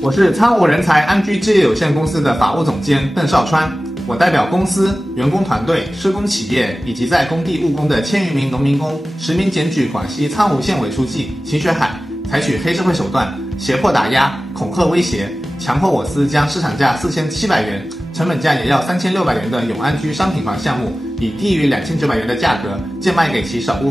我是参务人才安居置业有限公司的法务总监邓少川。我代表公司、员工团队、施工企业以及在工地务工的千余名农民工，实名检举广西苍梧县委书记秦学海，采取黑社会手段，胁迫打压、恐吓威胁，强迫我司将市场价四千七百元、成本价也要三千六百元的永安居商品房项目，以低于两千九百元的价格贱卖给其少部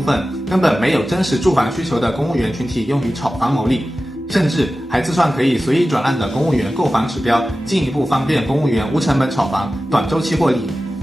分根本没有真实住房需求的公务员群体，用于炒房牟利。甚至还自创可以随意转让的公务员购房指标，进一步方便公务员无成本炒房、短周期获利。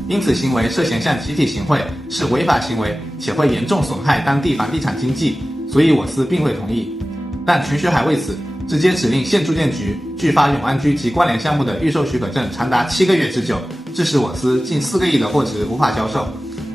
因此行为涉嫌向集体行贿，是违法行为，且会严重损害当地房地产经济，所以我司并未同意。但秦学海为此直接指令县住建局拒发永安居及关联项目的预售许可证，长达七个月之久，致使我司近四个亿的货值无法销售，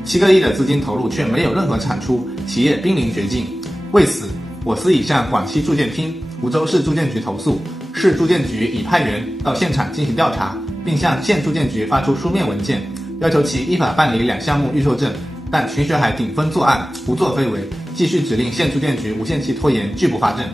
七个亿的资金投入却没有任何产出，企业濒临绝境。为此，我司已向广西住建厅。梧州市住建局投诉，市住建局已派员到现场进行调查，并向县住建局发出书面文件，要求其依法办理两项目预售证。但秦学海顶风作案，胡作非为，继续指令县住建局无限期拖延，拒不发证。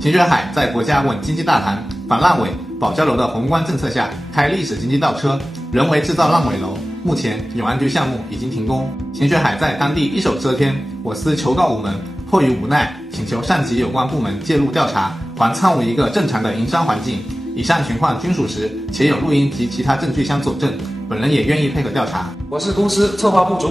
秦学海在国家稳经济大盘、反烂尾、保交楼的宏观政策下，开历史经济倒车，人为制造烂尾楼。目前永安居项目已经停工，秦学海在当地一手遮天，我司求告无门。迫于无奈，请求上级有关部门介入调查，还苍梧一个正常的营商环境。以上情况均属实，且有录音及其他证据相佐证。本人也愿意配合调查。我是公司策划部主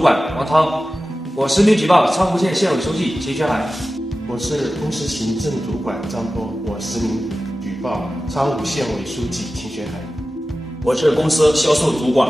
管王涛，我实名举报苍梧县县委书记秦学海。我是公司行政主管张波，我实名举报苍梧县委书记秦学海。我是公司销售主管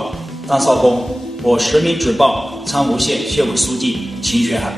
张少峰，我实名举报苍梧县县委书记秦学海。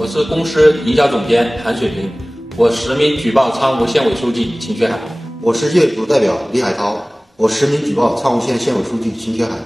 我是公司营销总监韩水平，我实名举报苍梧县委书记秦学海。我是业主代表李海涛，我实名举报苍梧县县委书记秦学海。